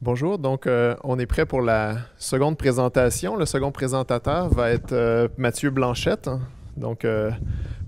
Bonjour, donc euh, on est prêt pour la seconde présentation. Le second présentateur va être euh, Mathieu Blanchette. Donc, euh,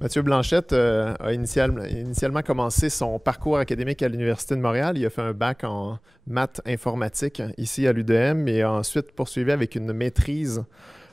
Mathieu Blanchette a initialement commencé son parcours académique à l'Université de Montréal. Il a fait un bac en maths informatique ici à l'UDM et a ensuite poursuivi avec une maîtrise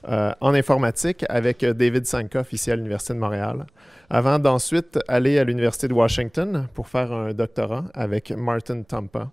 en informatique avec David Sankoff ici à l'Université de Montréal, avant d'ensuite aller à l'Université de Washington pour faire un doctorat avec Martin Tampa.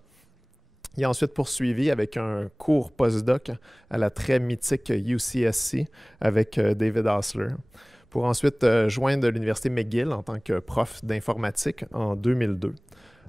Il a ensuite poursuivi avec un cours postdoc à la très mythique UCSC avec euh, David Osler, pour ensuite euh, joindre l'Université McGill en tant que prof d'informatique en 2002.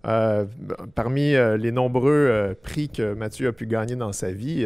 Euh, parmi les nombreux prix que Mathieu a pu gagner dans sa vie,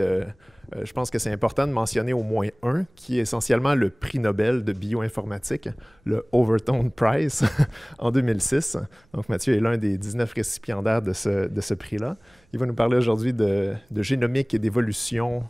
je pense que c'est important de mentionner au moins un, qui est essentiellement le prix Nobel de bioinformatique, le Overton Prize, en 2006. Donc Mathieu est l'un des 19 récipiendaires de ce prix-là. Il va nous parler aujourd'hui de, génomique et d'évolution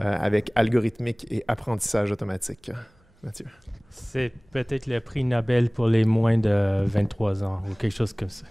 euh, avec algorithmique et apprentissage automatique. Mathieu. C'est peut-être le prix Nobel pour les moins de 23 ans ou quelque chose comme ça.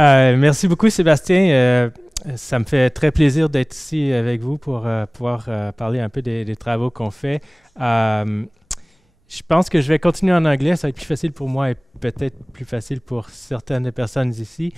Euh, merci beaucoup, Sébastien. Euh, ça me fait très plaisir d'être ici avec vous pour pouvoir parler un peu des, des travaux qu'on fait. je pense que je vais continuer en anglais. Ça va être plus facile pour moi et peut-être plus facile pour certaines personnes ici.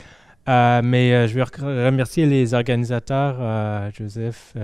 Euh, mais euh, je veux remercier les organisateurs, euh, Joseph,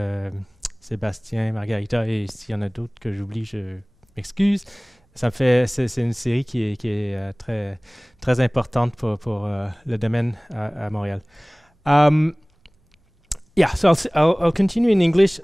Sébastien, Margarita, et s'il y en a d'autres que j'oublie, je m'excuse. Ça fait, c'est, une série qui est, très, importante pour, le domaine à, à Montréal. Um, yeah, so I'll, I'll, I'll, continue in English.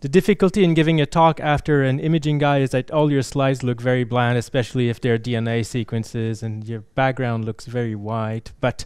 The difficulty in giving a talk after an imaging guy is that all your slides look very bland, especially if they're DNA sequences and your background looks very white. But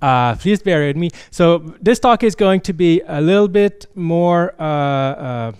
uh, please bear with me. So this talk is going to be a little bit more uh, uh,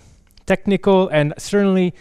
technical and certainly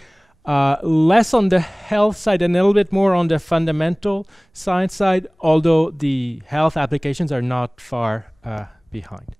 uh, less on the health side and a little bit more on the fundamental science side, although the health applications are not far uh, behind.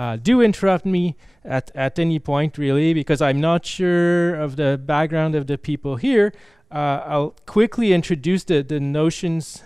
Uh, do interrupt me at, at any point, really, because I'm not sure of the background of the people here. Uh, I'll quickly introduce the, the notions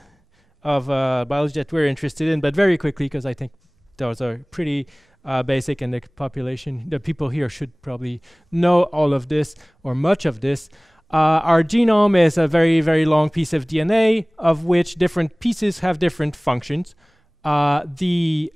of uh, biology that we're interested in, but very quickly, because I think those are pretty uh, basic, and the population, the people here should probably know all of this or much of this. Uh, our genome is a very, very long piece of DNA, of which different pieces have different functions. Uh, the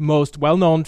most well-known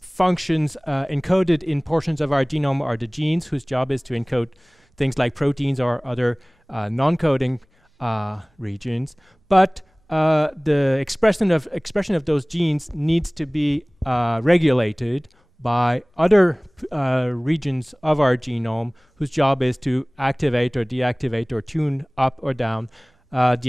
functions uh, encoded in portions of our genome are the genes, whose job is to encode things like proteins or other uh, non-coding uh, regions. But uh, the expression of expression of those genes needs to be uh, regulated by other uh, regions of our genome, whose job is to activate or deactivate or tune up or down the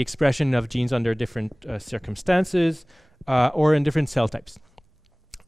expression of genes under different circumstances or in different cell types.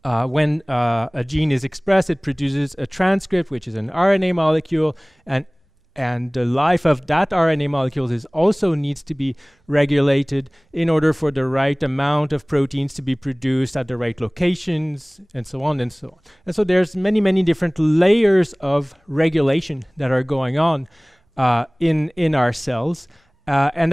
Uh, when uh, a gene is expressed, it produces a transcript, which is an RNA molecule, and and the life of that RNA molecule is also needs to be regulated in order for the right amount of proteins to be produced at the right locations, and so on and so on. And so there's many, many different layers of regulation that are going on uh, in in our cells, uh, and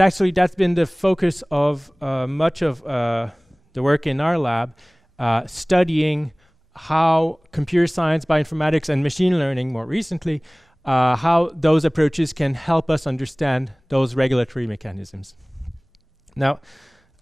actually that's been the focus of uh, much of uh, the work in our lab uh, studying how computer science, bioinformatics, and machine learning more recently, uh, how those approaches can help us understand those regulatory mechanisms. Now,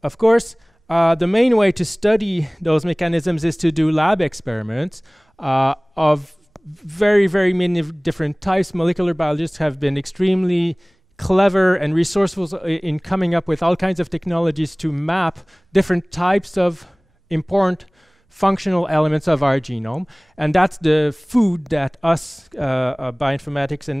of course, uh, the main way to study those mechanisms is to do lab experiments uh, of very, very many different types. Molecular biologists have been extremely clever and resourceful in coming up with all kinds of technologies to map different types of important functional elements of our genome. And that's the food that us uh, uh, bioinformatics and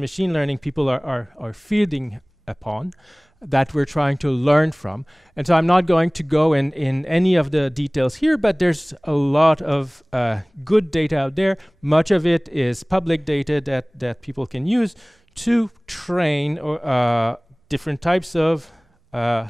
machine learning people are, are, are feeding upon that we're trying to learn from. And so I'm not going to go in, in any of the details here, but there's a lot of uh, good data out there. Much of it is public data that, that people can use to train or, uh, different types of uh,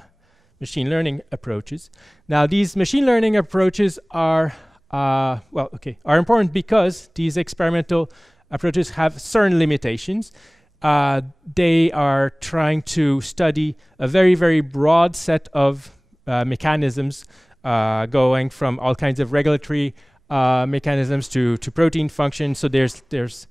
machine learning approaches. Now, these machine learning approaches are, uh, well, okay, are important because these experimental approaches have certain limitations. Uh, they are trying to study a very, very broad set of uh, mechanisms uh, going from all kinds of regulatory uh, mechanisms to, to protein function. So there's, there's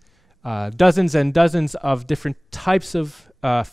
uh, dozens and dozens of different types of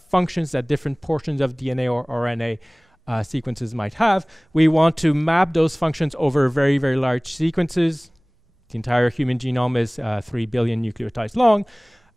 functions that different portions of DNA or RNA uh, sequences might have. We want to map those functions over very, very large sequences. The entire human genome is uh, 3 billion nucleotides long.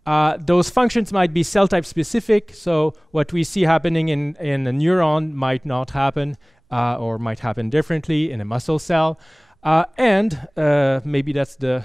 Uh, those functions might be cell type specific, so what we see happening in, in a neuron might not happen uh, or might happen differently in a muscle cell. Uh, and uh, maybe that's the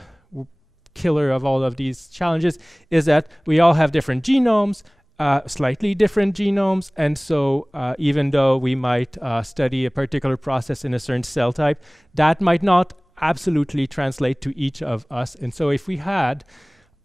killer of all of these challenges, is that we all have different genomes, uh, slightly different genomes, and so uh, even though we might study a particular process in a certain cell type, that might not absolutely translate to each of us. And so if we had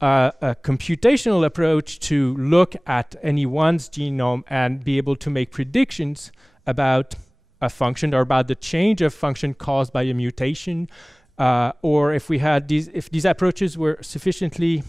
uh, a computational approach to look at anyone's genome and be able to make predictions about a function or about the change of function caused by a mutation, uh, or if we had these, if these approaches were sufficiently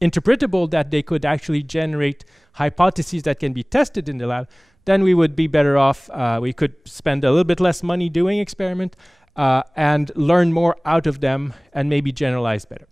interpretable that they could actually generate hypotheses that can be tested in the lab, then we would be better off. Uh, we could spend a little bit less money doing experiment uh, and learn more out of them and maybe generalize better.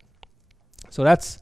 So that's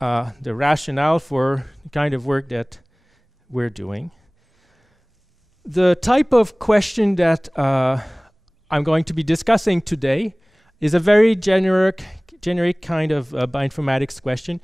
uh, the rationale for the kind of work that we're doing. The type of question that uh, I'm going to be discussing today is a very generic, generic kind of uh, bioinformatics question.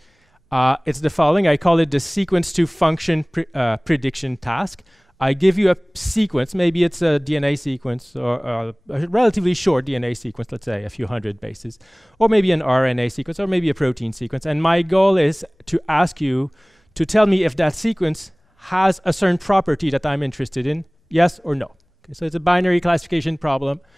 Uh, it's the following. I call it the sequence to function pre uh, prediction task. I give you a sequence, maybe it's a DNA sequence or uh, a relatively short DNA sequence, let's say a few hundred bases, or maybe an RNA sequence, or maybe a protein sequence. And my goal is to ask you to tell me if that sequence has a certain property that I'm interested in, yes or no. Okay, so it's a binary classification problem.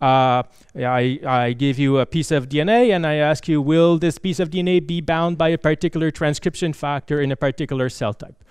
Uh, I, I give you a piece of DNA and I ask you, will this piece of DNA be bound by a particular transcription factor in a particular cell type?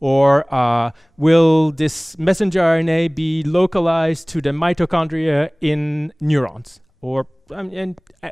Or uh, will this messenger RNA be localized to the mitochondria in neurons? Or um, uh,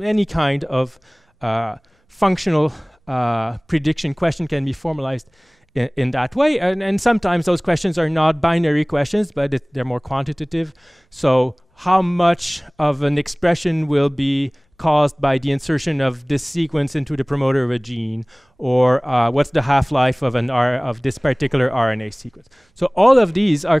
any kind of uh, functional uh, prediction question can be formalized in, in that way. And, and, sometimes those questions are not binary questions, but it, they're more quantitative. So how much of an expression will be caused by the insertion of this sequence into the promoter of a gene, or uh, what's the half-life of an of this particular RNA sequence. So all of these are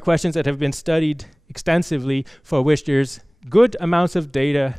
questions that have been studied extensively, for which there's good amounts of data,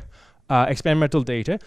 uh, experimental data,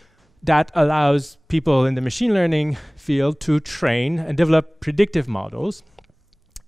that allows people in the machine learning field to train and develop predictive models.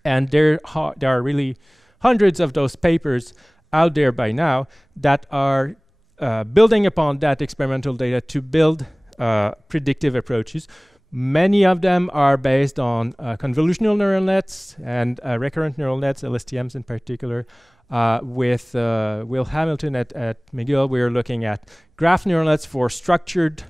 And there, there are really hundreds of those papers out there by now that are uh, building upon that experimental data to build uh, predictive approaches. Many of them are based on uh, convolutional neural nets and uh, recurrent neural nets, LSTMs in particular. Uh, with Will Hamilton at, at McGill, we're looking at graph neural nets for structured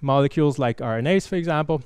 molecules like RNAs, for example.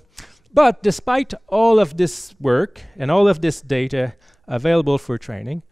But despite all of this work and all of this data available for training,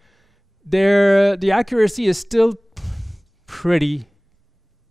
there, the accuracy is still pretty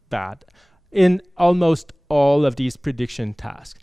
bad in almost all of these prediction tasks.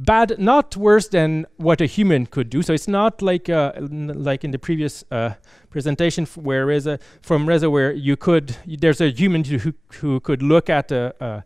Bad, not worse than what a human could do. So it's not like uh, like in the previous uh, presentation where Reza, from Reza, where you could there's a human who who could look at a,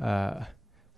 a,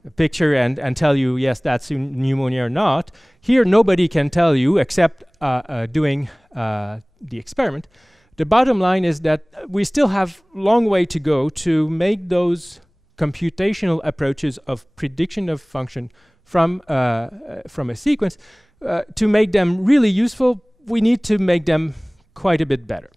a picture and and tell you yes that's pneumonia or not. Here nobody can tell you except uh, uh doing uh, the experiment. The bottom line is that we still have long way to go to make those computational approaches of prediction of function from, uh, uh, from a sequence, uh, to make them really useful, we need to make them quite a bit better.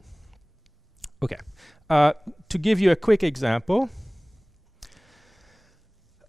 Okay, uh, to give you a quick example,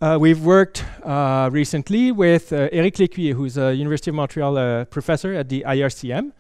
uh, we've worked uh, recently with Eric Lécuyer, who's a University of Montreal professor at the IRCM,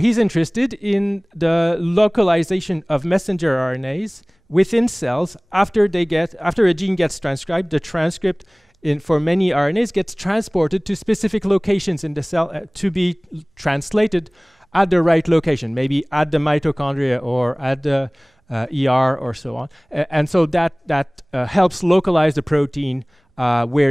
he's interested in the localization of messenger RNAs within cells after they get after a gene gets transcribed. The transcript in for many RNAs gets transported to specific locations in the cell uh, to be translated at the right location, maybe at the mitochondria or at the uh, ER or so on. and so that that uh, helps localize the protein uh, where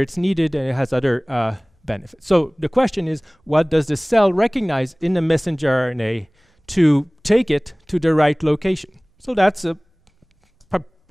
it's needed, and it has other uh, benefit. So the question is, what does the cell recognize in the messenger RNA to take it to the right location? So that's a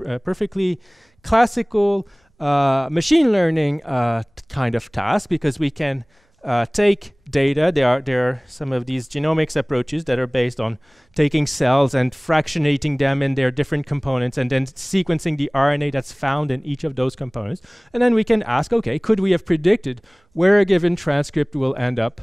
uh, perfectly classical uh, machine learning uh, kind of task because we can uh, take data. There are, there are some of these genomics approaches that are based on taking cells and fractionating them in their different components and then sequencing the RNA that's found in each of those components. And then we can ask, okay, could we have predicted where a given transcript will end up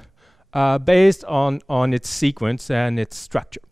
uh, based on, on its sequence and its structure?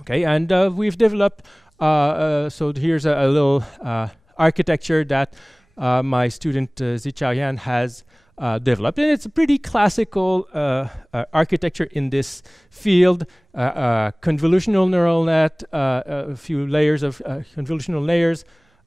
Okay, and uh, we've developed, uh, so here's a, a little architecture that my student uh, Zichao has uh, developed. And it's a pretty classical uh, uh, architecture in this field. Uh, uh, convolutional neural net, uh, a few layers of convolutional layers,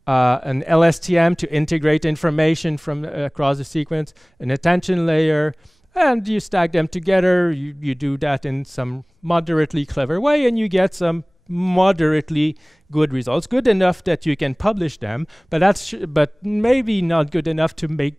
an LSTM to integrate information from across the sequence, an attention layer, and you stack them together. You, you do that in some moderately clever way, and you get some moderately good results, good enough that you can publish them, but that's but maybe not good enough to make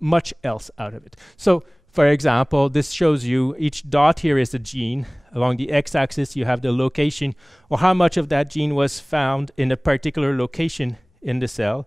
much else out of it. So for example, this shows you each dot here is a gene. Along the x-axis, you have the location or how much of that gene was found in a particular location in the cell,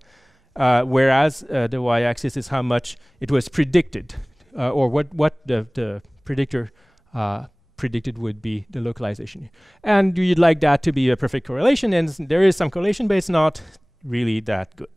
uh, whereas uh, the y-axis is how much it was predicted uh, or what, what the, the predictor uh, predicted would be the localization. And you'd like that to be a perfect correlation, and there is some correlation, but it's not really that good.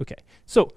Okay, so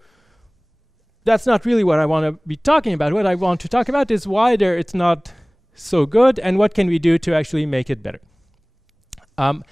that's not really what I want to be talking about. What I want to talk about is why there it's not so good and what can we do to actually make it better. Um,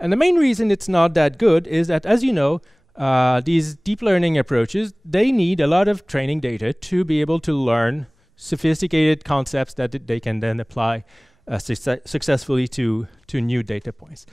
and the main reason it's not that good is that, as you know, uh, these deep learning approaches, they need a lot of training data to be able to learn sophisticated concepts that they can then apply uh, successfully to, to new data points.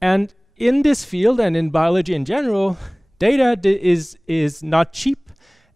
And in this field and in biology in general, data is, is not cheap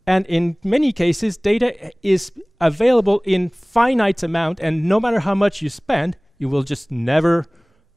and in many cases, data is available in finite amount, and no matter how much you spend, you will just never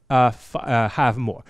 uh, uh, have more.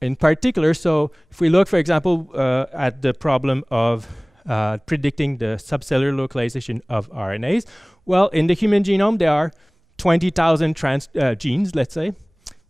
In particular, so if we look, for example, uh, at the problem of uh, predicting the subcellular localization of RNAs, well, in the human genome, there are 20,000 uh, genes, let's say.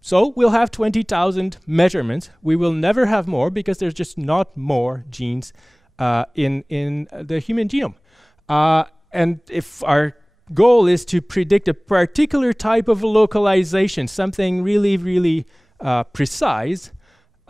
So we'll have 20,000 measurements. We will never have more because there's just not more genes uh, in, in the human genome. Uh, and if our goal is to predict a particular type of localization, something really, really uh, precise,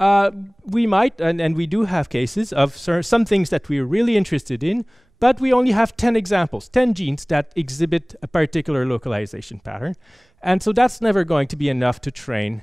uh, we might, and, and we do have cases of some things that we're really interested in, but we only have 10 examples, 10 genes that exhibit a particular localization pattern. And so that's never going to be enough to train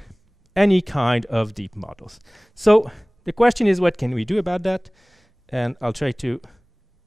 any kind of deep models. So the question is, what can we do about that? and I'll try to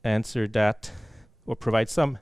answer that or provide some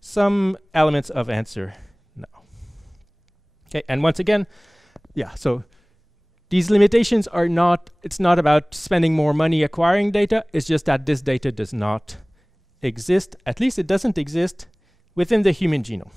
some elements of answer now. Okay, and once again, yeah, so these limitations are not, it's not about spending more money acquiring data, it's just that this data does not exist, at least it doesn't exist within the human genome.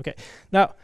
Okay, now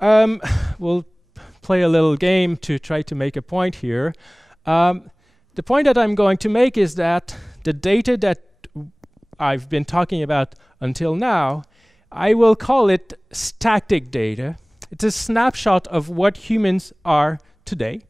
um, we'll play a little game to try to make a point here. Um, the point that I'm going to make is that the data that I've been talking about until now, I will call it static data. It's a snapshot of what humans are today.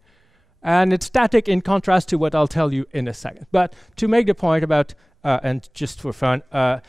And it's static in contrast to what I'll tell you in a second. But to make the point about, uh, and just for fun, uh,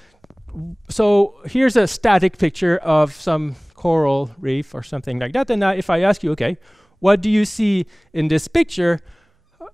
so here's a static picture of some coral reef or something like that. And uh, if I ask you, okay, what do you see in this picture?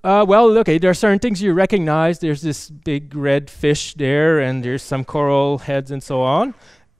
Uh, well, okay, there are certain things you recognize. There's this big red fish there, and there's some coral heads and so on.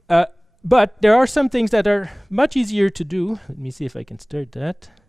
Uh, but there are some things that are much easier to do. Let me see if I can start that.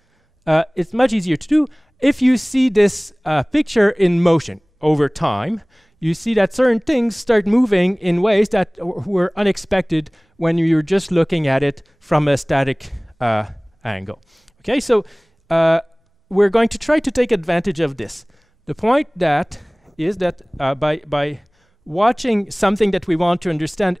Uh, it's much easier to do if you see this uh, picture in motion over time. You see that certain things start moving in ways that were unexpected when you're just looking at it from a static uh, angle. Okay, so uh, we're going to try to take advantage of this. The point that is that uh, by, by watching something that we want to understand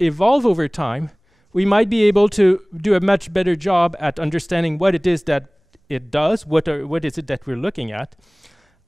evolve over time, we might be able to do a much better job at understanding what it is that it does, what, are, what is it that we're looking at.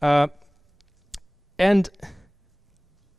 Uh, and,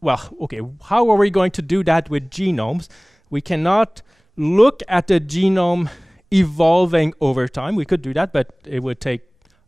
well, okay, how are we going to do that with genomes? We cannot look at the genome evolving over time. We could do that, but it would take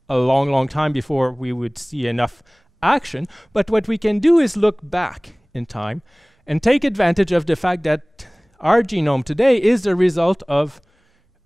a long, long time before we would see enough action. But what we can do is look back in time and take advantage of the fact that our genome today is the result of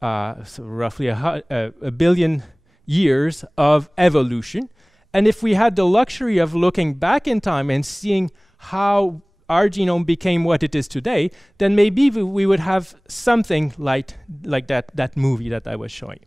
uh, so roughly a, a, a billion years of evolution. And if we had the luxury of looking back in time and seeing how our genome became what it is today, then maybe we, we would have something like, like that, that movie that I was showing.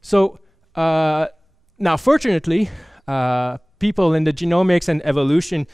So uh, now, fortunately, uh, people in the genomics and evolution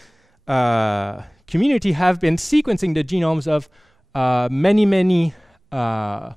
uh, community have been sequencing the genomes of uh, many, many uh,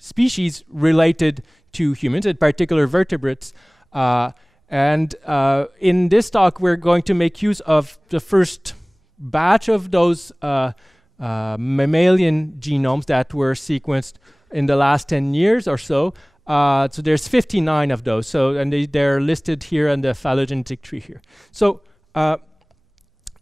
species related to humans, in particular vertebrates. Uh, and uh, in this talk, we're going to make use of the first batch of those uh, uh, mammalian genomes that were sequenced in the last 10 years or so. Uh, so there's 59 of those. So and they, they're listed here on the phylogenetic tree here. So uh,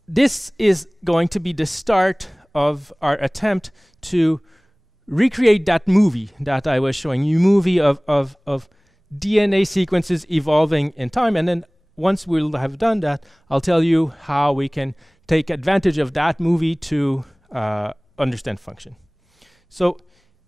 this is going to be the start of our attempt to recreate that movie that I was showing you, movie of, of, of DNA sequences evolving in time. And then once we'll have done that, I'll tell you how we can take advantage of that movie to uh, understand function. So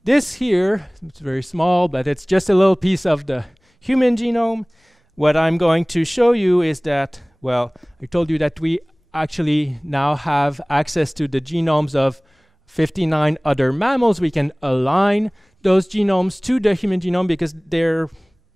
this here, it's very small, but it's just a little piece of the human genome. What I'm going to show you is that, well, I told you that we actually now have access to the genomes of 59 other mammals. We can align those genomes to the human genome because they're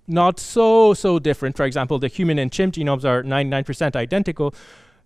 not so, so different. For example, the human and chimp genomes are 99% identical.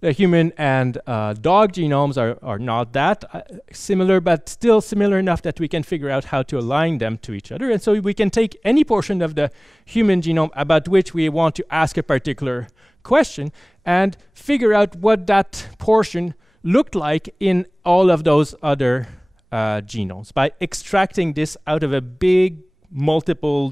The human and uh, dog genomes are, are not that uh, similar, but still similar enough that we can figure out how to align them to each other. And so we can take any portion of the human genome about which we want to ask a particular question and figure out what that portion looked like in all of those other uh, genomes by extracting this out of a big multiple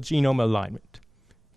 genome alignment.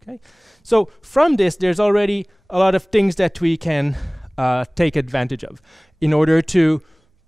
Okay, so from this, there's already a lot of things that we can uh, take advantage of in order to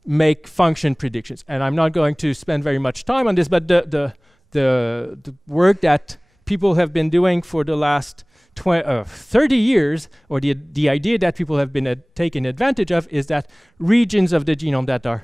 make function predictions. And I'm not going to spend very much time on this, but the the the, the work that people have been doing for the last uh, 30 years, or the, the idea that people have been uh, taken advantage of, is that regions of the genome that are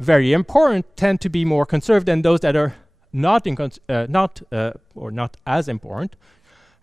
very important tend to be more conserved than those that are not, uh, not uh, or not as important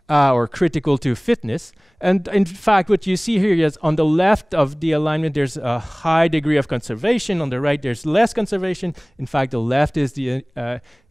uh, or critical to fitness. And in fact, what you see here is on the left of the alignment, there's a high degree of conservation. On the right, there's less conservation. In fact, the left is the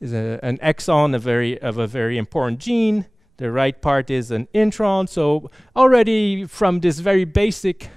is a, an exon, a very of a very important gene. The right part is an intron. So already from this very basic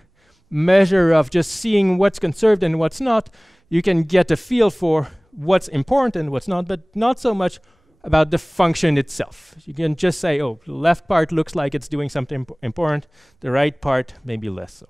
measure of just seeing what's conserved and what's not, you can get a feel for what's important and what's not, but not so much about the function itself. You can just say, oh, the left part looks like it's doing something imp important, the right part maybe less so.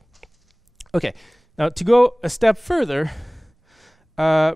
Okay, now to go a step further, uh,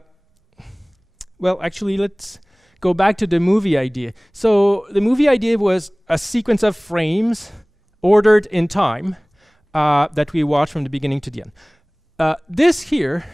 well, actually, let's go back to the movie idea. So the movie idea was a sequence of frames ordered in time uh, that we watch from the beginning to the end. Uh, this here,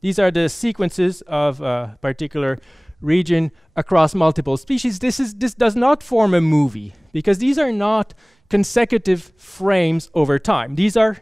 these are the sequences of a particular region across multiple species. This, is, this does not form a movie because these are not consecutive frames over time. These are,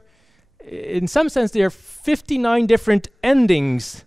in some sense, they are 59 different endings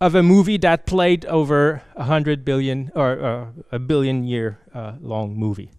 of a movie that played over a hundred billion or uh, a billion year uh, long movie.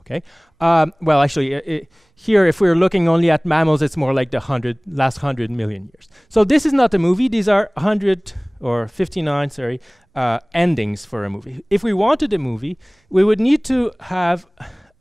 Okay. Um, well, actually, here, if we're looking only at mammals, it's more like the hundred last hundred million years. So this is not a movie. These are hundred or fifty-nine, sorry, uh, endings for a movie. If we wanted a movie, we would need to have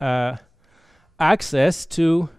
uh, access to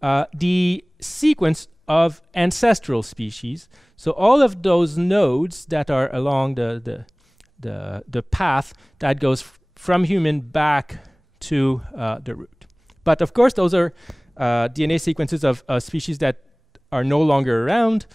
uh, the sequence of ancestral species so all of those nodes that are along the, the, the, the path that goes from human back to uh, the root. But of course, those are uh, DNA sequences of uh, species that are no longer around.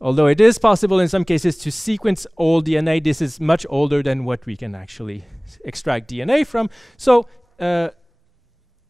Although it is possible in some cases to sequence old DNA, this is much older than what we can actually extract DNA from. So uh,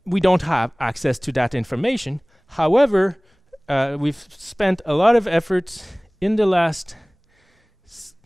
we don't have access to that information. However, uh, we've spent a lot of efforts in the last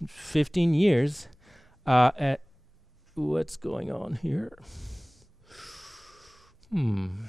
15 years, uh, at what's going on here? Hmm.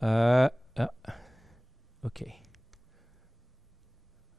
Uh, uh, okay.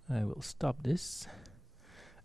I will stop this.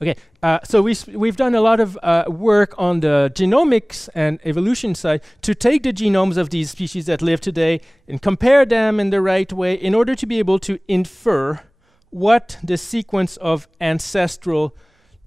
Okay, uh, so we we've done a lot of uh, work on the genomics and evolution side to take the genomes of these species that live today and compare them in the right way in order to be able to infer what the sequence of ancestral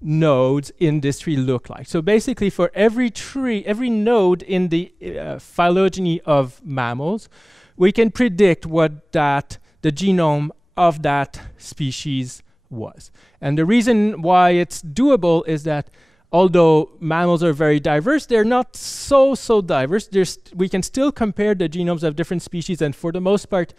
nodes in this tree look like. So basically, for every tree, every node in the uh, phylogeny of mammals, we can predict what that the genome of that species was. And the reason why it's doable is that although mammals are very diverse, they're not so so diverse. We can still compare the genomes of different species, and for the most part,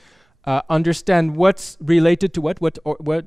uh, understand what's related to what, what, what,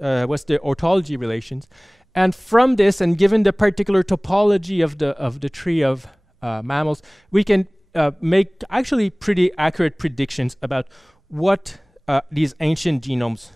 uh, what's the orthology relations, and from this, and given the particular topology of the of the tree of uh, mammals, we can uh, make actually pretty accurate predictions about what uh, these ancient genomes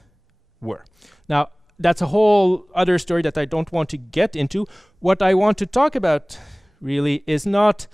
were. Now, that's a whole other story that I don't want to get into. What I want to talk about really is not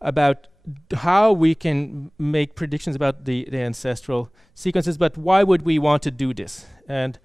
about how we can make predictions about the, the ancestral sequences, but why would we want to do this? And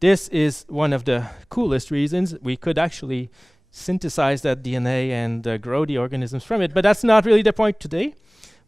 this is one of the coolest reasons. We could actually synthesize that DNA and uh, grow the organisms from it, but that's not really the point today.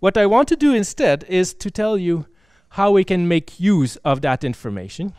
What I want to do instead is to tell you how we can make use of that information.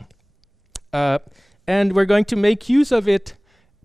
Uh, and we're going to make use of it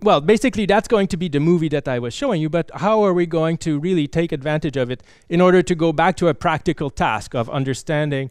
well, basically, that's going to be the movie that I was showing you, but how are we going to really take advantage of it in order to go back to a practical task of understanding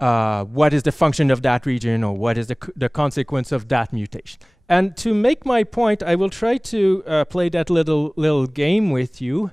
uh, what is the function of that region or what is the, the consequence of that mutation? And to make my point, I will try to uh, play that little, little game with you,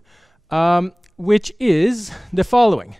um, which is the following.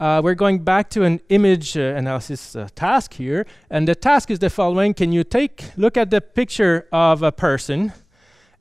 Uh, we're going back to an image uh, analysis uh, task here, and the task is the following. Can you take, look at the picture of a person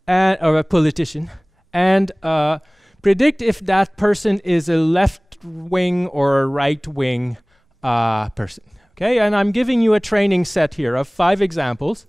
and, or a politician and uh, predict if that person is a left wing or a right wing uh, person? Okay, and I'm giving you a training set here of five examples.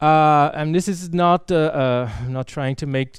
Uh, and this is not, I'm not trying to make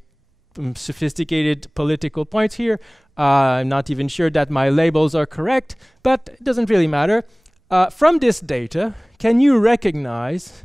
sophisticated political points here. Uh, I'm not even sure that my labels are correct, but it doesn't really matter. Uh, from this data, can you recognize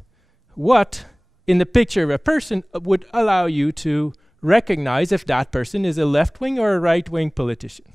what in the picture of a person uh, would allow you to recognize if that person is a left wing or a right wing politician?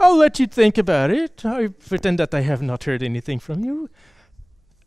I'll let you think about it. I pretend that I have not heard anything from you.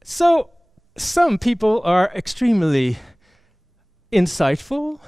So, some people are extremely insightful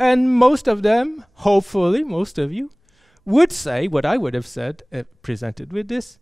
and most of them, hopefully, most of you, would say what I would have said uh, presented with this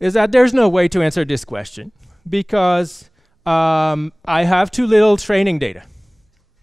is that there's no way to answer this question because um, I have too little training data.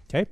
Okay,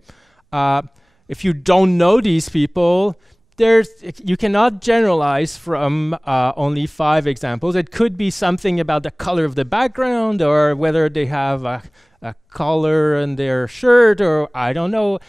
uh, if you don't know these people, there's you cannot generalize from uh, only five examples. It could be something about the color of the background or whether they have a, a collar in their shirt or I don't know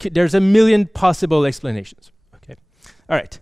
there's a million possible explanations. Okay, all right.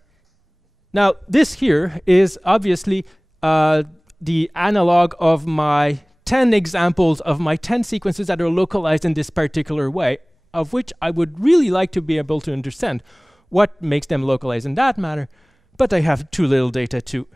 Now this here is obviously uh, the analog of my 10 examples of my 10 sequences that are localized in this particular way, of which I would really like to be able to understand what makes them localized in that manner, but I have too little data to,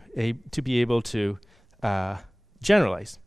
to be able to uh, generalize.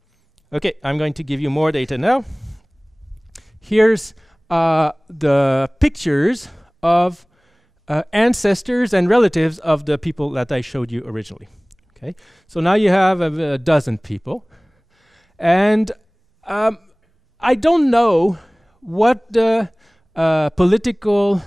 Okay, I'm going to give you more data now. Here's uh, the pictures of uh, ancestors and relatives of the people that I showed you originally. Okay, so now you have a, a dozen people, and um, I don't know what the uh, political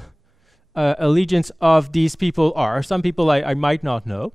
uh, allegiance of these people are. Some people I, I might not know,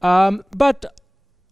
um, but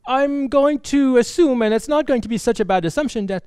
I'm going to assume, and it's not going to be such a bad assumption, that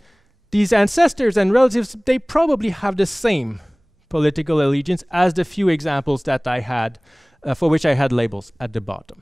these ancestors and relatives, they probably have the same political allegiance as the few examples that I had, uh, for which I had labels at the bottom.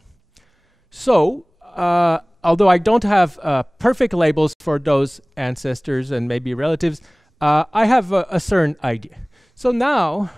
So, uh, although I don't have uh, perfect labels for those ancestors and maybe relatives, uh, I have a, a certain idea. So now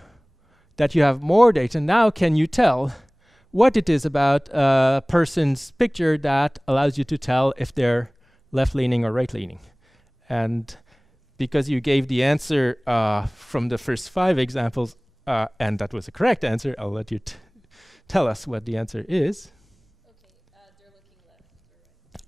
that you have more data, now can you tell what it is about a person's picture that allows you to tell if they're left-leaning or right-leaning? And because you gave the answer uh, from the first five examples, uh, and that was the correct answer, I'll let you tell us what the answer is.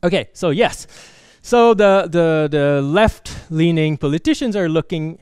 Okay, so yes. So the, the, the left-leaning politicians are looking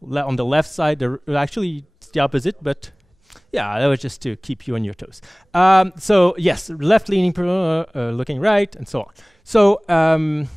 on the left side. They're actually it's the opposite, but yeah, that was just to keep you on your toes. Um, so yes, left-leaning uh, uh, looking right, and so on. So um,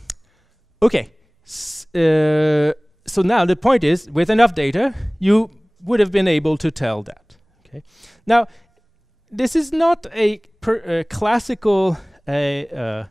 okay, S uh, so now the point is, with enough data, you would have been able to tell that. Okay, now this is not a, a classical uh,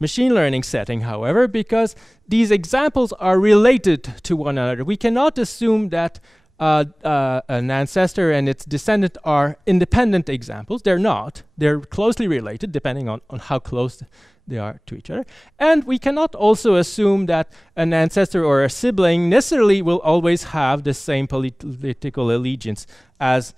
machine learning setting, however, because these examples are related to one another. We cannot assume that uh, uh, an ancestor and its descendant are independent examples. They're not. They're closely related, depending on, on how close they are to each other. And we cannot also assume that an ancestor or a sibling necessarily will always have the same political allegiance as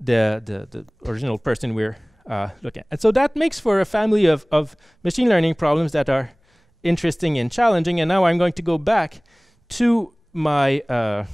the, the, the original person we're uh, look at. And so that makes for a family of, of machine learning problems that are interesting and challenging. And now I'm going to go back to my uh,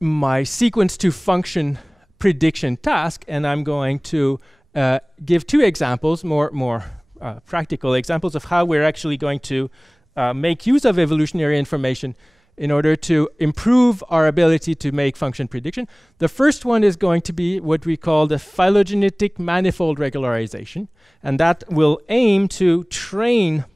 my sequence to function prediction task, and I'm going to uh, give two examples, more more uh, practical examples of how we're actually going to uh, make use of evolutionary information in order to improve our ability to make function prediction. The first one is going to be what we call the phylogenetic manifold regularization, and that will aim to train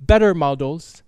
better models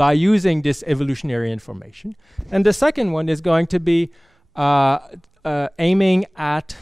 by using this evolutionary information. And the second one is going to be uh, uh, aiming at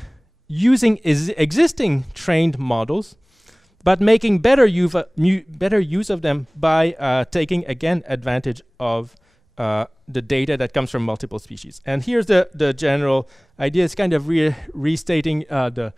using existing trained models but making better, better use of them by uh, taking again advantage of uh, the data that comes from multiple species. And here's the, the general idea. It's kind of re restating uh, the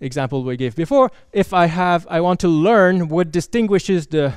example we gave before. If I have, I want to learn what distinguishes the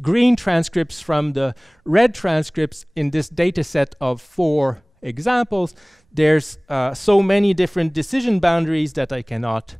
green transcripts from the red transcripts in this data set of four examples, there's uh, so many different decision boundaries that I cannot,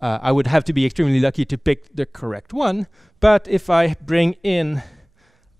uh, I would have to be extremely lucky to pick the correct one. But if I bring in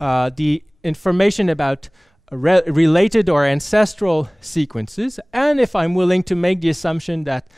uh, the information about re related or ancestral sequences, and if I'm willing to make the assumption that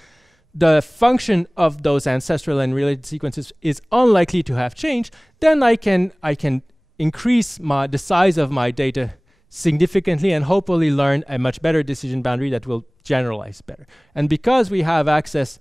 the function of those ancestral and related sequences is unlikely to have changed, then I can, I can increase my, the size of my data significantly and hopefully learn a much better decision boundary that will generalize better. And because we have access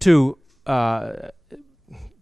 to uh,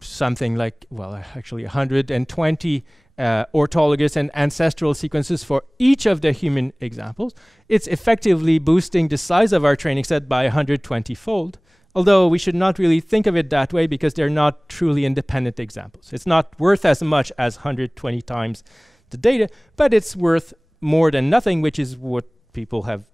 something like, well, actually 120 uh, orthologous and ancestral sequences for each of the human examples, it's effectively boosting the size of our training set by 120-fold. Although we should not really think of it that way because they're not truly independent examples. It's not worth as much as 120 times the data, but it's worth more than nothing, which is what people have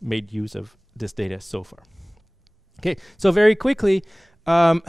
made use of this data so far. Okay, so very quickly, um,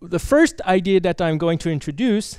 the first idea that I'm going to introduce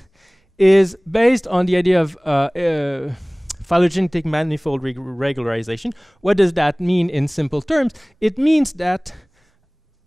is based on the idea of uh, uh, phylogenetic manifold reg regularization. What does that mean in simple terms? It means that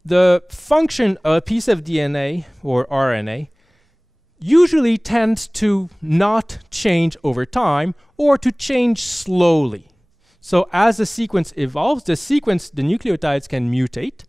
the function of a piece of DNA or RNA usually tends to not change over time or to change slowly. So as the sequence evolves, the sequence, the nucleotides can mutate,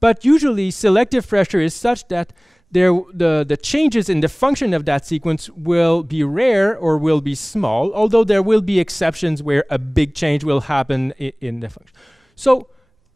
but usually selective pressure is such that there, the, the changes in the function of that sequence will be rare or will be small, although there will be exceptions where a big change will happen in the function. So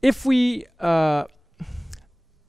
if we, uh,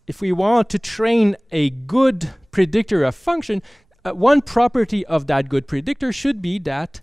if we want to train a good predictor of function, uh, one property of that good predictor should be that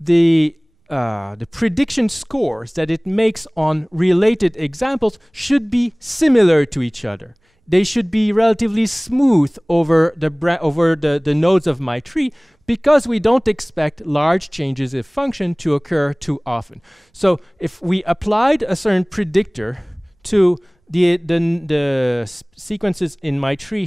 the uh, the prediction scores that it makes on related examples should be similar to each other they should be relatively smooth over the over the, the nodes of my tree because we don't expect large changes in function to occur too often. So if we applied a certain predictor to the, the, the sequences in my tree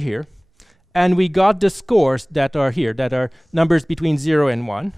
here, and we got the scores that are here, that are numbers between 0 and 1,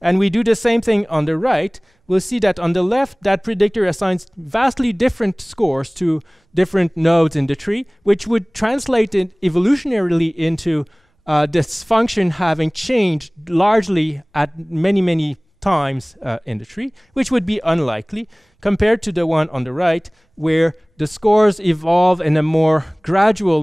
and we do the same thing on the right, we'll see that on the left, that predictor assigns vastly different scores to different nodes in the tree, which would translate it evolutionarily into uh, this function having changed largely at many, many times uh, in the tree, which would be unlikely compared to the one on the right, where the scores evolve in a more gradual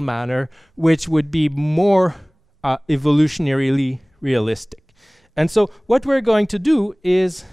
manner, which would be more uh, evolutionarily realistic. And so, what we're going to do is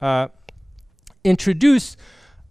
uh, introduce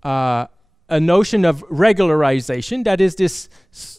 uh, a notion of regularization, that is, this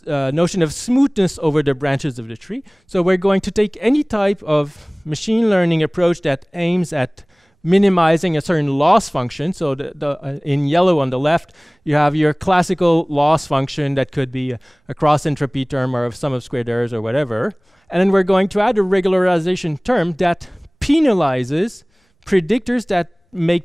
uh, notion of smoothness over the branches of the tree. So, we're going to take any type of machine learning approach that aims at minimizing a certain loss function. So the, the uh, in yellow on the left, you have your classical loss function that could be a, a cross entropy term or a sum of squared errors or whatever. And then we're going to add a regularization term that penalizes predictors that make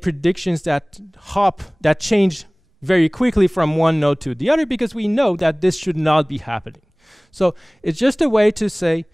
predictions that hop, that change very quickly from one node to the other because we know that this should not be happening. So it's just a way to say,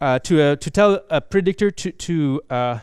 uh, to, uh, to tell a predictor to, to uh,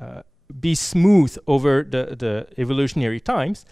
uh be smooth over the, the evolutionary times.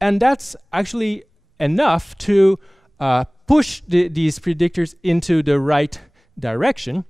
And that's actually enough to uh, push the, these predictors into the right direction.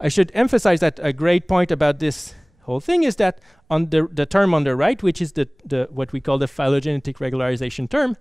I should emphasize that a great point about this whole thing is that on the, the term on the right, which is the, the what we call the phylogenetic regularization term,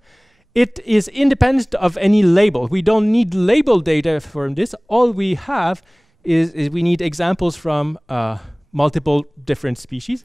it is independent of any label. We don't need label data from this. All we have is, is we need examples from uh, multiple different species.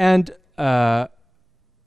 And uh,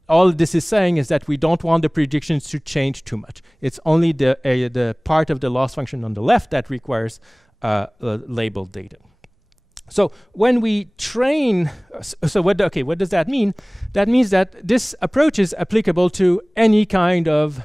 all this is saying is that we don't want the predictions to change too much. It's only the, uh, the part of the loss function on the left that requires uh, labeled data. So when we train, so what, okay, what does that mean? That means that this approach is applicable to any kind of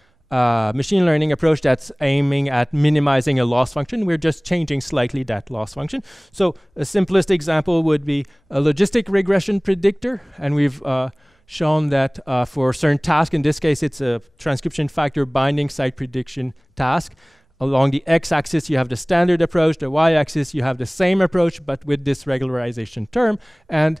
uh, machine learning approach that's aiming at minimizing a loss function. We're just changing slightly that loss function. So a simplest example would be a logistic regression predictor. And we've uh, shown that uh, for a certain task, in this case, it's a transcription factor binding site prediction task. Along the x-axis, you have the standard approach. The y-axis, you have the same approach, but with this regularization term. And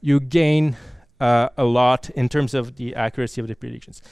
you gain uh, a lot in terms of the accuracy of the predictions.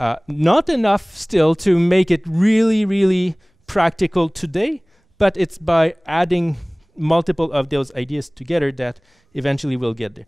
Uh, not enough still to make it really, really practical today, but it's by adding multiple of those ideas together that eventually we'll get there.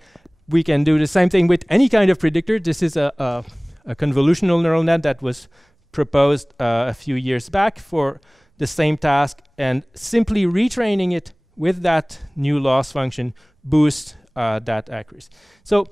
We can do the same thing with any kind of predictor. This is a, a, a convolutional neural net that was proposed uh, a few years back for the same task, and simply retraining it with that new loss function boosts uh, that accuracy. So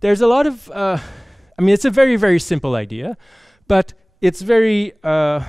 there's a lot of uh, I mean, it's a very, very simple idea, but it's very uh,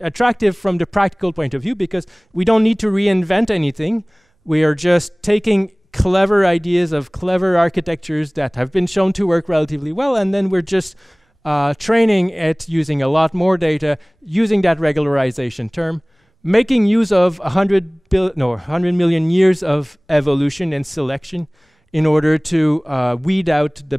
attractive from the practical point of view because we don't need to reinvent anything. We are just taking clever ideas of clever architectures that have been shown to work relatively well, and then we're just uh, training it using a lot more data, using that regularization term, making use of 100, bil- no, 100 million years of evolution and selection in order to uh, weed out the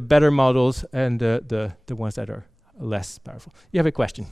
better models and the, the, the ones that are less powerful. You have a question?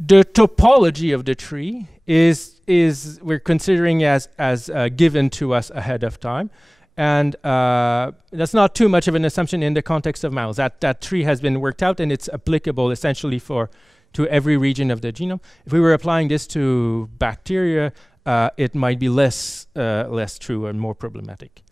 the topology of the tree is is we're considering as as uh, given to us ahead of time, and uh, that's not too much of an assumption in the context of mammals. That that tree has been worked out and it's applicable essentially for to every region of the genome. If we were applying this to bacteria, uh, it might be less uh, less true and more problematic.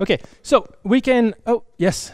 Okay, so we can. Oh yes.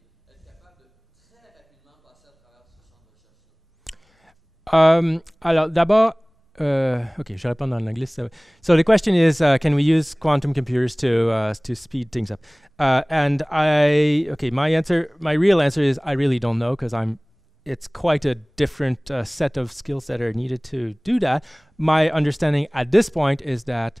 Alors, d'abord, uh, okay, je réponds en anglais. So, so the question is, uh, can we use quantum computers to uh, to speed things up? Uh, and I, okay, my answer, my real answer is I really don't know because I'm. It's quite a different uh, set of skills that are needed to do that. My understanding at this point is that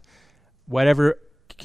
whatever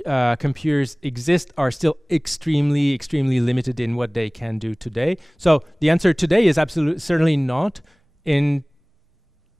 uh, computers exist are still extremely, extremely limited in what they can do today. So the answer today is absolutely certainly not. In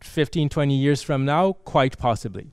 15, 20 years from now? Quite possibly.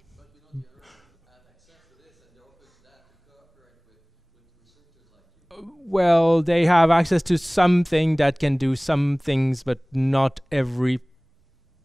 well, they have access to something that can do some things, but not every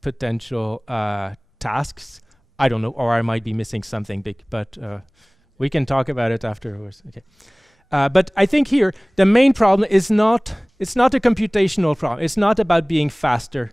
potential uh, tasks. I don't know, or I might be missing something big, but uh, we can talk about it afterwards. Okay. Uh, but I think here the main problem is not it's not a computational problem. It's not about being faster.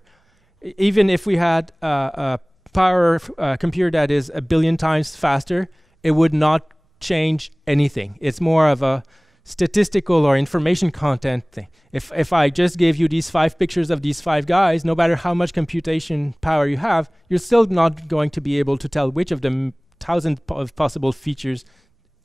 Even if we had uh, a power uh, computer that is a billion times faster, it would not change anything. It's more of a statistical or information content thing. If, if I just gave you these five pictures of these five guys, no matter how much computation power you have, you're still not going to be able to tell which of the thousand po of possible features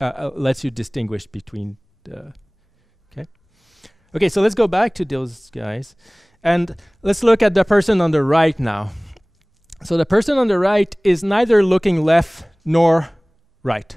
uh, uh, lets you distinguish between the. Okay. Okay, so let's go back to those guys. And let's look at the person on the right now. So the person on the right is neither looking left nor right.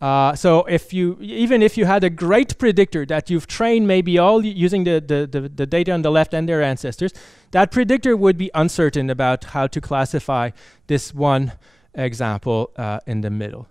Uh, so if you even if you had a great predictor that you've trained maybe all using the, the, the, the, data on the left and their ancestors, that predictor would be uncertain about how to classify this one example uh, in the middle.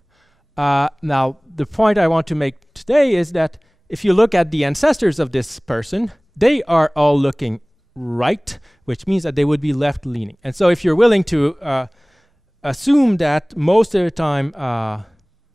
Uh, now, the point I want to make today is that if you look at the ancestors of this person, they are all looking right, which means that they would be left leaning. And so if you're willing to uh, assume that most of the time uh,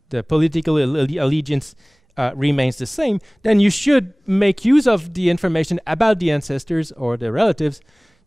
the political allegiance uh, remains the same, then you should make use of the information about the ancestors or the relatives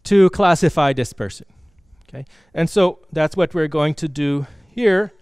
to classify this person. Okay, and so that's what we're going to do here,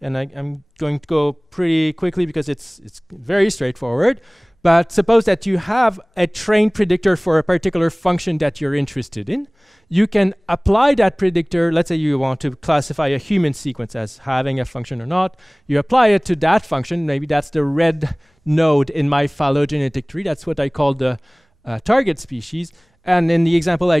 and I, am going to go pretty quickly because it's it's very straightforward. But suppose that you have a trained predictor for a particular function that you're interested in you can apply that predictor. Let's say you want to classify a human sequence as having a function or not. You apply it to that function. Maybe that's the red node in my phylogenetic tree. That's what I call the uh, target species. And in the example I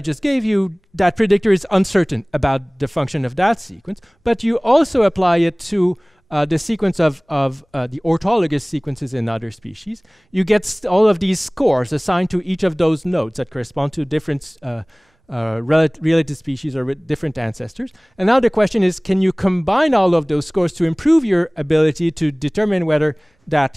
just gave you, that predictor is uncertain about the function of that sequence. But you also apply it to uh, the sequence of, of uh, the orthologous sequences in other species. You get all of these scores assigned to each of those nodes that correspond to different uh, uh, related species or different ancestors. And now the question is, can you combine all of those scores to improve your ability to determine whether that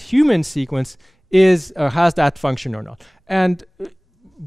human sequence is or has that function or not? And uh,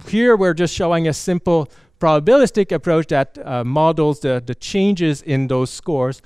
here we're just showing a simple probabilistic approach that uh, models the, the changes in those scores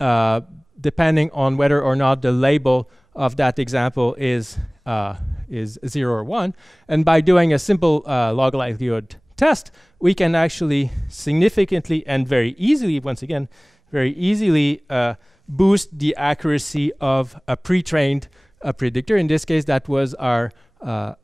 uh, depending on whether or not the label of that example is uh, is zero or one. And by doing a simple uh, log likelihood test, we can actually significantly and very easily, once again, very easily uh, boost the accuracy of a pre-trained uh, predictor. In this case, that was our uh,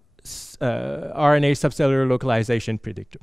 uh RNA subcellular localization predictor.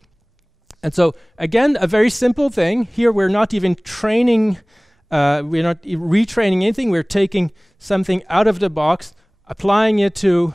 And so, again, a very simple thing. Here, we're not even training, uh, we're not retraining anything. We're taking something out of the box, applying it to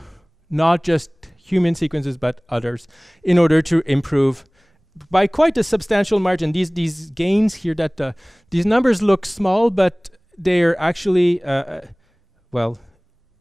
not just human sequences, but others, in order to improve by quite a substantial margin. These these gains here that uh, these numbers look small, but they're actually uh, uh well.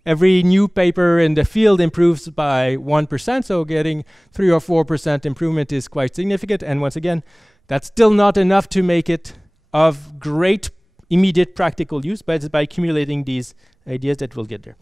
Every new paper in the field improves by 1%, so getting 3 or 4% improvement is quite significant. And once again, that's still not enough to make it of great immediate practical use, but it's by accumulating these ideas that we'll get there.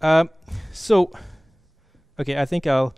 Um, so Okay, I think I'll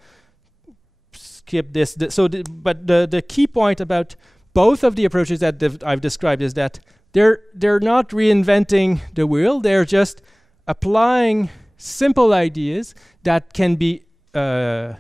skip this. The, so, the, but the the key point about both of the approaches that I've described is that they're they're not reinventing the wheel. They're just applying simple ideas that can be uh,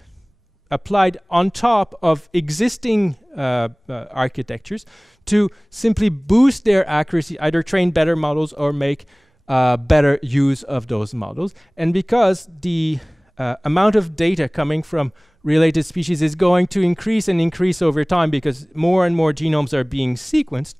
applied on top of existing uh, uh, architectures to simply boost their accuracy, either train better models or make uh, better use of those models. And because the uh, amount of data coming from related species is going to increase and increase over time because more and more genomes are being sequenced,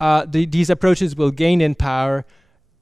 uh, the, these approaches will gain in power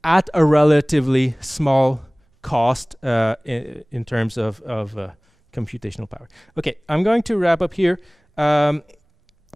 at a relatively small cost uh, in, in, terms of, of uh, computational power. Okay, I'm going to wrap up here. Um,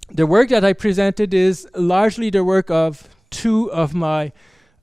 the work that I presented is largely the work of two of my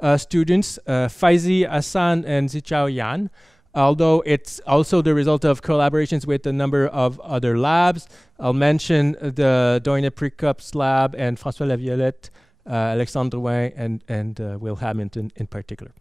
uh, students, uh, Faizy Ahsan and Zichao Yan although it's also the result of collaborations with a number of other labs. I'll mention the Doina Precup's lab and François Laviolette, uh, Alexandre Drouin, and, and uh, Will Hamilton in particular.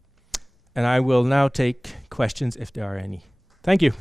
And I will now take questions if there are any. Thank you.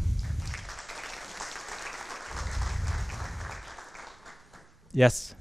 Yes.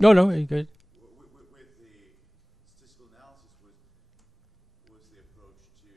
No, no, you good. With the statistical analysis was, the approach to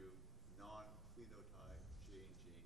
non-phenotype changing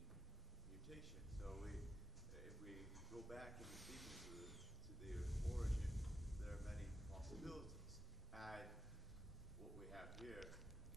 mutation. So if we go back in the sequences to their origin, there are many possibilities. What we have here,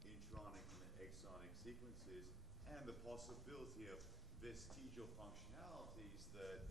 intronic and exonic sequences, and the possibility of vestigial functionalities that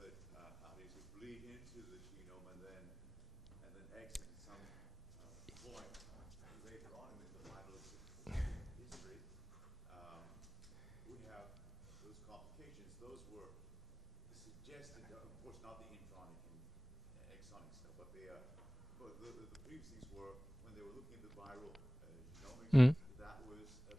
that uh, how do you bleed into the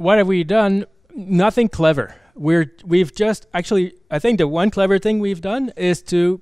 What have we done? Nothing clever. We're we've just actually I think the one clever thing we've done is to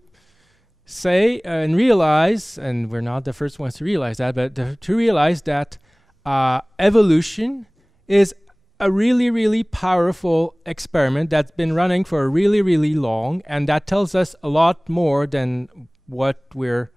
say and realize, and we're not the first ones to realize that, but to, to realize that uh, evolution is a really, really powerful experiment that's been running for really, really long, and that tells us a lot more than what we're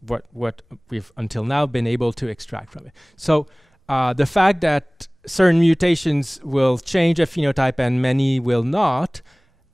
what what we've until now been able to extract from it. So uh, the fact that certain mutations will change a phenotype and many will not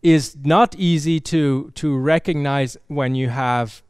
is not easy to to recognize when you have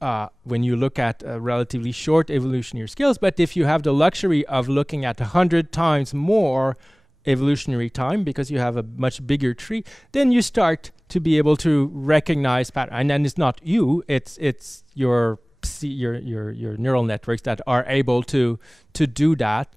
uh, when you look at uh, relatively short evolutionary scales. But if you have the luxury of looking at a hundred times more evolutionary time because you have a much bigger tree, then you start to be able to recognize pattern. And then it's not you; it's it's your your your your neural networks that are able to to do that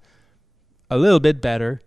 a little bit better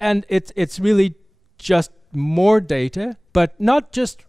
and it's it's really just more data but not just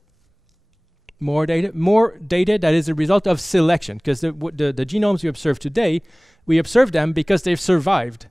more data more data that is a result of selection because the, the the genomes we observe today we observe them because they've survived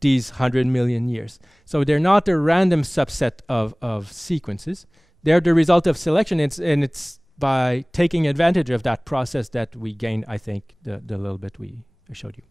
these 100 million years so they're not a random subset of of sequences they're the result of selection it's and it's by taking advantage of that process that we gain, I think, the, the little bit we showed you.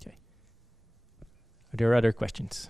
Okay. Are there other questions?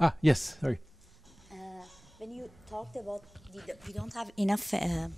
Ah, yes, sorry. Uh, when you talked about the, we don't have enough, uh,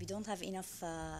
we don't have enough uh,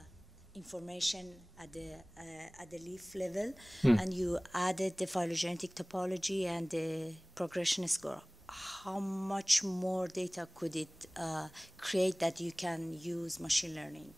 information at the uh, at the leaf level, Hmm. and you added the phylogenetic topology and the progression score. How much more data could it uh, create that you can use machine learning?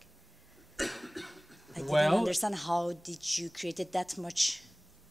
I Well- didn't understand how did you create it that much.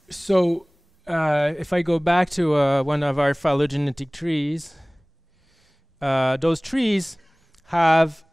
So, uh, if I go back to uh, one of our phylogenetic trees, uh, those trees have.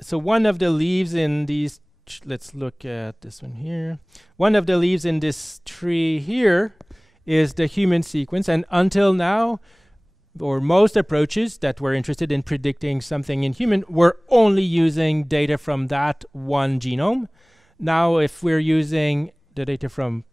So, one of the leaves in these. Let's look at this one here. One of the leaves in this tree here is the human sequence, and until now, or most approaches that were interested in predicting something in human were only using data from that one genome. Now, if we're using the data from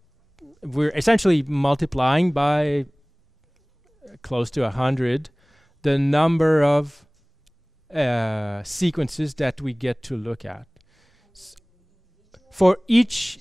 we're essentially multiplying by close to a hundred the number of uh, sequences that we get to look at. S- for each,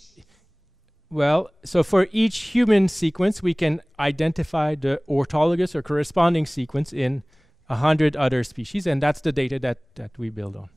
well, so for each human sequence, we can identify the orthologous or corresponding sequence in a hundred other species, and that's the data that, that we build on.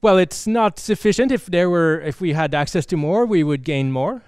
Well, it's not sufficient. If there were, if we had access to more, we would gain more.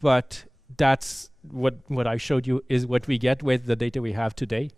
But that's what what I showed you is what we get with the data we have today.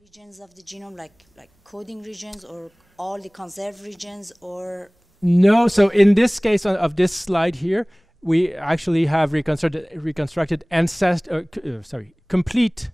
Regions of the genome, like like coding regions, or all the conserved regions, or No, so in this case on, of this slide here, we actually have reconstructed reconstructed ancest uh, uh, sorry, complete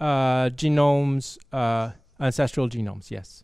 uh, genomes uh, ancestral genomes, yes.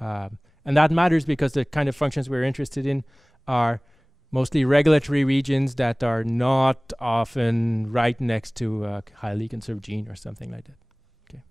Um, and that matters because the kind of functions we're interested in are mostly regulatory regions that are not often right next to a highly conserved gene or something like that. Okay.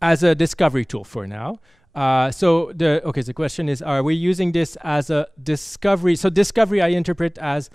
As a discovery tool for now. Uh, so the okay, the question is, are we using this as a discovery? So discovery, I interpret as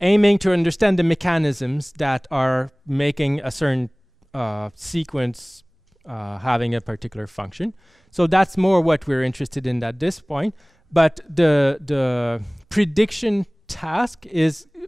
aiming to understand the mechanisms that are making a certain uh, sequence uh, having a particular function. So that's more what we're interested in at this point. But the the prediction task is uh,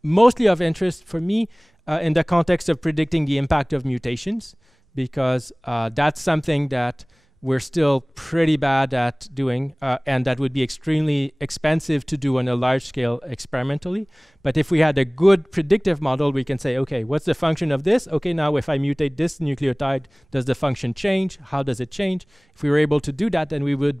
mostly of interest for me uh, in the context of predicting the impact of mutations, because uh, that's something that we're still pretty bad at doing, uh, and that would be extremely expensive to do on a large scale experimentally. But if we had a good predictive model, we can say, okay, what's the function of this? Okay, now if I mutate this nucleotide, does the function change? How does it change? If we were able to do that, then we would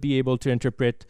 be able to interpret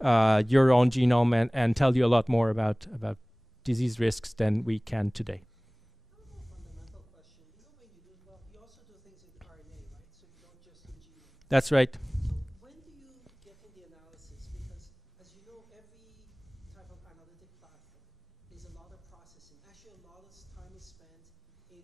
uh, your own genome and, and tell you a lot more about, about disease risks than we can today. fundamental question. You know when you do well, you also do things in RNA, right? So you don't just do genome. That's right. So when do you get in the analysis? Because as you know, every type of analytic platform is a lot of processing. Actually, a lot of s- time is spent in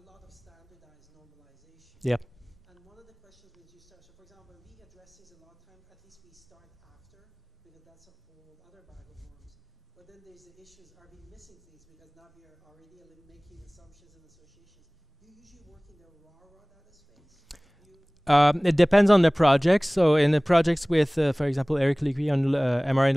a lot of standardized normalization. Yep. And one of the questions that you start, so for example, when we address things a lot of time, at least we start after, because that's a whole other bag of worms. But then there's the issues, are we missing things? Because now we are already elim- making assumptions and associations. Do you usually work in the raw, raw data space? You, Um, it depends on the projects. So in the projects with, uh, for example, Eric Lécuyer on uh, mRNA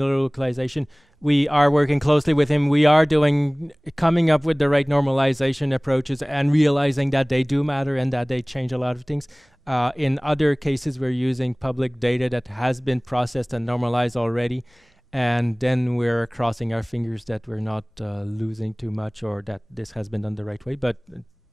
localization, we are working closely with him. We are doing, coming up with the right normalization approaches and realizing that they do matter and that they change a lot of things. Uh, in other cases, we're using public data that has been processed and normalized already. And then we're crossing our fingers that we're not uh, losing too much or that this has been done the right way. But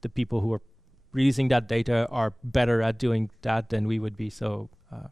the people who are releasing that data are better at doing that than we would be. So, uh,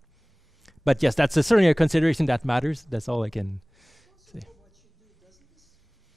but yes, that's a, certainly a consideration that matters. That's all I can. also See. for what you do, doesn't this,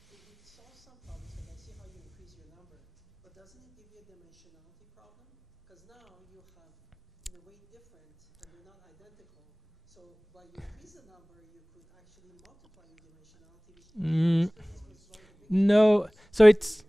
it, it solves some problems, because I see how you increase your number, but doesn't it give you a dimensionality problem? Because now you have, in a way, different, and they're not identical. So by you increase the number, you could actually multiply your dimensionality, which Mm, is one of the big no, so it's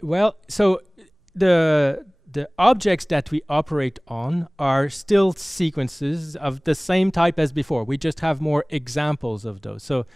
well, so the the objects that we operate on are still sequences of the same type as before. We just have more examples of those. So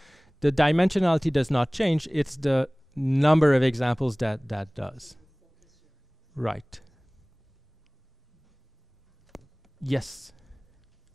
the dimensionality does not change. It's the number of examples that that does. Right. Yes.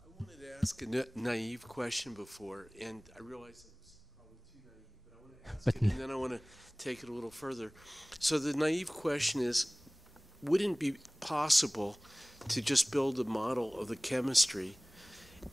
I wanted to ask a na- naive question before, and I realize it's probably too naive, but I want to ask But it, and then I want to take it a little further. So the naive question is, wouldn't it be possible to just build a model of the chemistry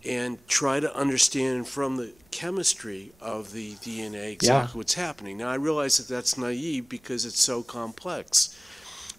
and try to understand from the chemistry of the DNA exactly what's happening? Now, I realize that that's naive because it's so complex,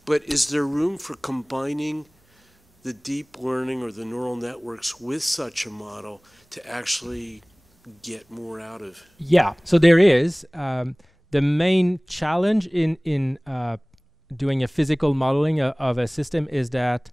but is there room for combining the deep learning or the neural networks with such a model to actually get more out of. Yeah, so there is. Um, the main challenge in in uh, doing a physical modeling of a system is that,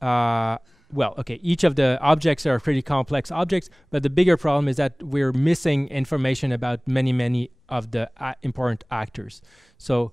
uh, well, okay, each of the objects are pretty complex objects, but the bigger problem is that we're missing information about many, many of the a- important actors. So.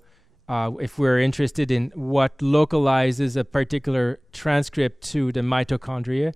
Uh, if we're interested in what localizes a particular transcript to the mitochondria,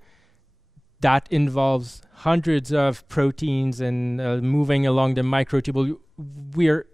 that involves hundreds of proteins and uh, moving along the microtubule. We're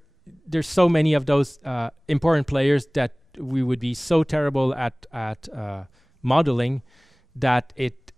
there's so many of those uh, important players that we would be so terrible at at uh, modeling that it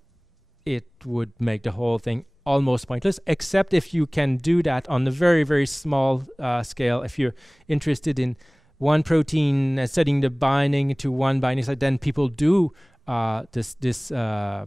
it would make the whole thing almost pointless. Except if you can do that on a very very small uh, scale. If you're interested in one protein uh, studying the binding to one binding site, then people do uh, this this uh,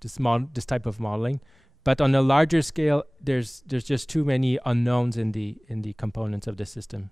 this mod- this type of modeling. But on a larger scale, there's there's just too many unknowns in the in the components of the system.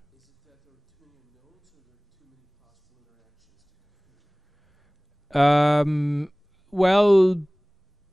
Um, well,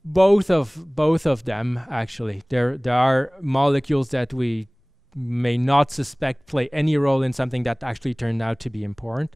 both of both of them actually. There there are molecules that we may not suspect play any role in something that actually turned out to be important.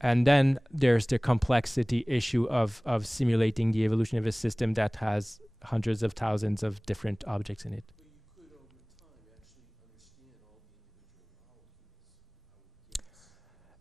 And then there's the complexity issue of, of simulating the evolution of a system that has hundreds of thousands of different objects in it.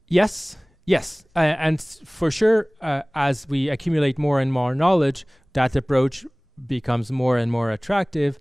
Yes, yes, uh, and for sure, uh, as we accumulate more and more knowledge, that approach becomes more and more attractive.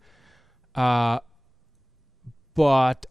Uh, but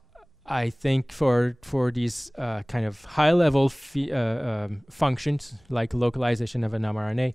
I think for for these uh, kind of high level fe- uh, um, functions like localization of an mRNA,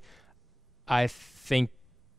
I think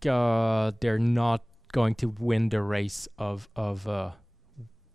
uh, they're not going to win the race of of uh,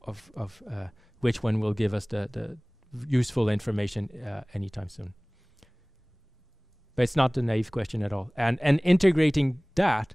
of of uh, which one will give us the the useful information uh, anytime soon. But it's not a naive question at all. And and integrating that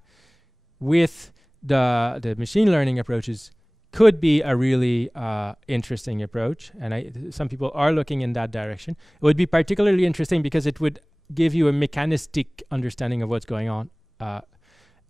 with the the machine learning approaches could be a really uh, interesting approach, and I, some people are looking in that direction. It would be particularly interesting because it would give you a mechanistic understanding of what's going on, uh,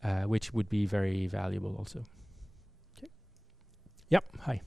uh, which would be very valuable also. Okay. Yep. Hi.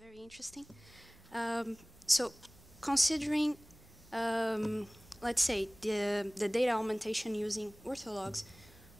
Very interesting. Um, so, considering, um, let's say, the, the data augmentation using orthologs,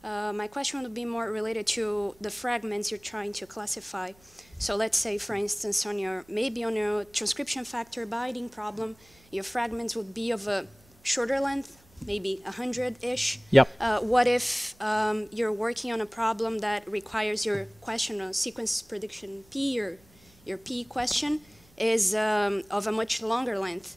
uh, my question would be more related to the fragments you're trying to classify. So let's say, for instance, on your maybe on your transcription factor binding problem, your fragments would be of a shorter length, maybe 100-ish. Yep. Uh, what if um, you're working on a problem that requires your question on sequence prediction P or your P question is um, of a much longer length?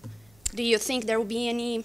Do you think there will be any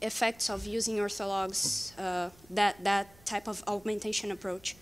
effects of using orthologs, uh, that, that type of augmentation approach?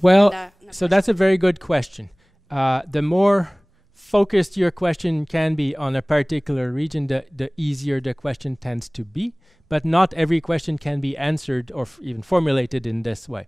Well, that- that so question? that's a very good question. Uh, the more focused your question can be on a particular region, the, the easier the question tends to be. But not every question can be answered or even formulated in this way.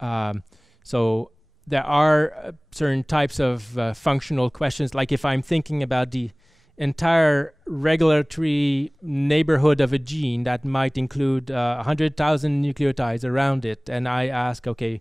Um, so there are uh, certain types of uh, functional questions, like if I'm thinking about the entire regulatory neighborhood of a gene that might include uh, 100,000 nucleotides around it, and I ask, okay,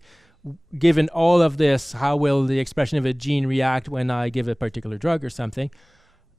given all of this, how will the expression of a gene react when I give a particular drug or something?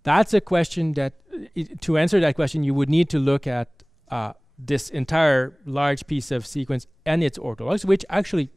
That's a question that, i- to answer that question, you would need to look at uh, this entire large piece of sequence and its orthologs, which actually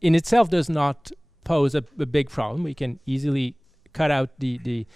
in itself does not pose a, a big problem. We can easily cut out the, the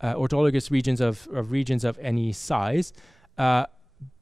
uh, orthologous regions of, of regions of any size. Uh,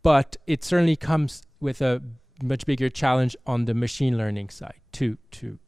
but it certainly comes with a much bigger challenge on the machine learning side to to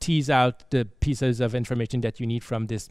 tease out the pieces of information that you need from this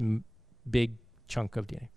big chunk of DNA.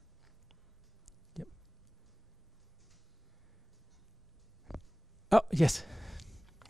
Oh yes.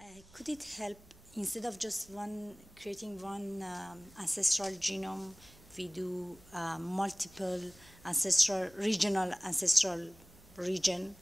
Uh, could it help instead of just one creating one um, ancestral genome, we do uh, multiple ancestral regional ancestral region,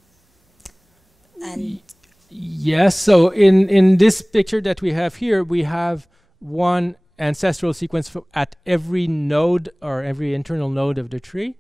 and Yes. So in in this picture that we have here, we have one ancestral sequence for at every node or every internal node of the tree.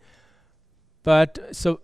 But so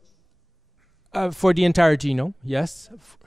uh, for the entire genome, yes. F-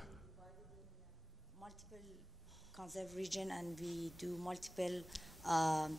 conserved region, and we do multiple um,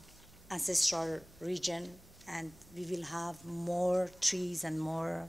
ancestral region, and we will have more trees and more.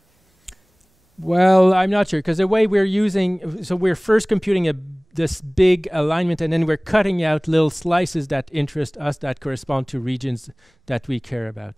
Well, I'm not sure because the way we're using, so we're first computing a this big alignment, and then we're cutting out little slices that interest us that correspond to regions that we care about.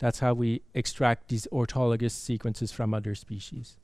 That's how we extract these orthologous sequences from other species.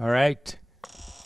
All right.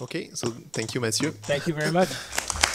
Okay, so thank you, Mathieu. Thank you very much.